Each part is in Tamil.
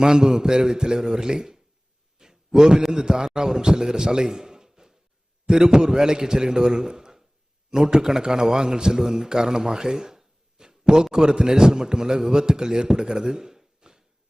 மாண்பு பேரவைத் தலைவர் அவர்களே கோவிலிருந்து தாராபுரம் செல்லுகிற சாலை திருப்பூர் வேலைக்கு செல்கின்றவர்கள் நூற்றுக்கணக்கான வாகனங்கள் செல்வதன் காரணமாக போக்குவரத்து நெரிசல் மட்டுமல்ல விபத்துக்கள் ஏற்படுகிறது.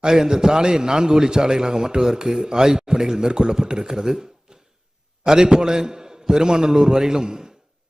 ஆக இந்த சாலையை நான்கு வழி சாலைகளாக மாற்றுவதற்கு ஆய்வுப் பணிகள் மேற்கொள்ளப்பட்டிருக்கிறது. அதே போல பெருமாநல்லூர் வரையிலும்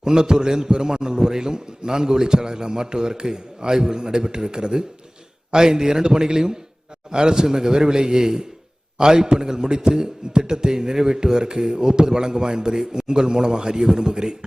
குன்னத்தூரிலிருந்து பெருமாநல்லூர் வரையிலும் நான்கு வழி சாலைகளாக மாற்றுவதற்கு ஆய்வுகள் நடைபெற்றிருக்கிறது. ஆக இந்த இரண்டு பணிகளையும் அரசு மிக விரைவிலேயே ஆய்வுப் பணிகள் முடித்து திட்டத்தை நிறைவேற்றுவதற்கு ஒப்புதல் வழங்குமா என்பதை உங்கள் மூலமாக அறிய விரும்புகிறேன்.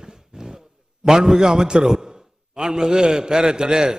மாண்புமிகு அமைச்சர் மாண்புமிகு பேரத்தலைவர்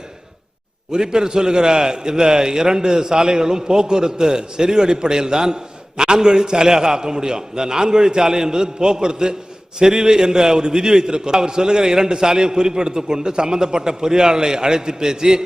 உறுப்பினர் சொல்லுகிற இந்த இரண்டு சாலைகளும் போக்குவரத்து செறிவு அடிப்படையில் தான் நான்கு வழி சாலையாக ஆக்க முடியும். இந்த நான்கு வழி சாலை என்பது போக்குவரத்து செறிவு என்ற ஒரு விதி வைத்திருக்கிறோம். அவர் சொல்லுகிற இரண்டு சாலையும் குறிப்பெடுத்துக் கொண்டு சம்பந்தப்பட்ட பொறியாளரை அழைத்து பேசி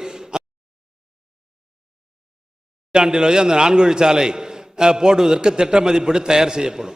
ஆண்டிலேயே அந்த நான்கு வழி சாலை அஹ், போடுவதற்கு திட்ட மதிப்பீடு தயார் செய்யப்படும்.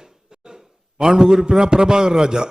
மாண்புமிகு உறுப்பினர் பிரபாகர் ராஜா.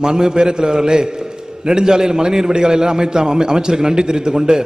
மாண்புமிகு பேரவைத் தலைவர்களே நெடுஞ்சாலையில் மழைநீர் வடிகால் எல்லாம் அமைத்த அமை- அமைச்சருக்கு நன்றி தெரிவித்துக் கொண்டு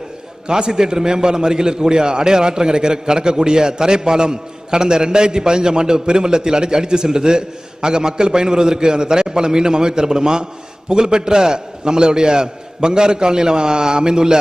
காசி தேட்டர் மேம்பாலம் அருகில் இருக்கக்கூடிய அடையார் ஆற்றங்கரை கர- கடக்கக்கூடிய தரைப்பாலம் கடந்த ரெண்டாயிரத்தி பதினஞ்சாம் ஆண்டு பெருவெள்ளத்தில் அடி அடித்து சென்றது. ஆக மக்கள் பயன்பெறுவதற்கு அந்த தரைப்பாலம் மீண்டும் அமைத்து தரப்படுமா? புகழ்பெற்ற நம்மளுடைய பங்காரு காலனியில் அமைந்துள்ள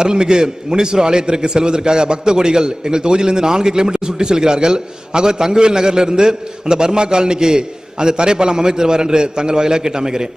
அருள்மிகு முனீஸ்வரர் ஆலயத்திற்கு செல்வதற்காக பக்த கோடிகள் எங்கள் தொகுதியிலிருந்து நான்கு கிலோமீட்டர் சுற்றி செல்கிறார்கள். ஆகவே தங்கவேல் நகரிலிருந்து அந்த பர்மா காலனிக்கு அந்த தரைப்பாலம் அமைத்து தருவார் என்று தங்கள் வாயிலாக கேட்டு அமைக்கிறேன்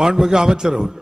மாண்புமிகு அமைச்சர் அவர்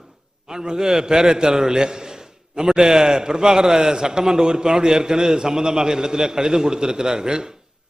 மாண்புமிகு பேரவைத் தலைவர்களே நம்முடைய பிரபாகர் சட்டமன்ற உறுப்பினரோடு ஏற்கனவே சம்பந்தமாக இடத்திலே கடிதம் கொடுத்திருக்கிறார்கள்.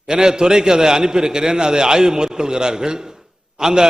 எனவே துறைக்கு அதை அனுப்பியிருக்கிறேன் அதை ஆய்வு மேற்கொள்கிறார்கள். அந்த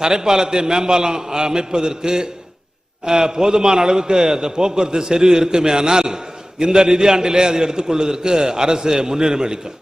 தரைப்பாலத்தை மேம்பாலம் அமைப்பதற்கு போதுமான அளவுக்கு அந்த போக்குவரத்து செறிவு இருக்குமே ஆனால் இந்த நிதியாண்டிலே அதை எடுத்துக்கொள்வதற்கு அரசு முன்னுரிமை அளிக்கும்.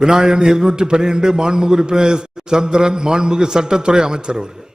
விநாயகன் இருநூற்றி பன்னிரண்டு மாண்புமிகு உறுப்பினர். சந்திரன் மாண்புமிகு சட்டத்துறை அமைச்சர் அவர்கள்.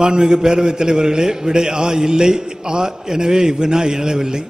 மாண்புமிகு பேரவைத் தலைவர்களே விடை ஆ இல்லை ஆ எனவே இவ்வினா இயலவில்லை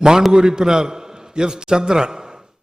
மாண்புமிகு உறுப்பினர் எஸ். சந்திரன்.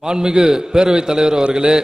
மாண்புமிகு பேரவைத் தலைவர் அவர்களே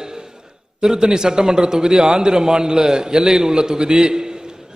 திருத்தணி சட்டமன்ற தொகுதி ஆந்திர மாநில எல்லையில் உள்ள தொகுதி.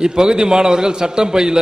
இப்பகுதி மாணவர்கள் சட்டம் பயில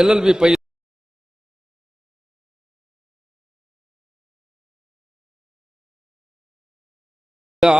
எல்எல்பி பயில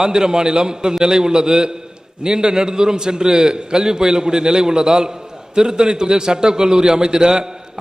ஆந்திர மாநிலம் நிலை உள்ளது. நீண்ட நெடுந்தூரம் சென்று கல்வி பயிலக்கூடிய நிலை உள்ளதால் திருத்தணி தொகுதியில் சட்டக்கல்லூரி அமைத்திட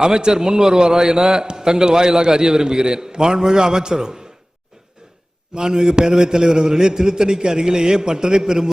அமைச்சர் முன் வருவாரா என தங்கள் வாயிலாக அறிய விரும்புகிறேன். அமைச்சரும் மாண்புமிகு பேரவைத் தலைவர் அவர்களே திருத்தணிக்கு அருகிலேயே பட்டறை பெறும்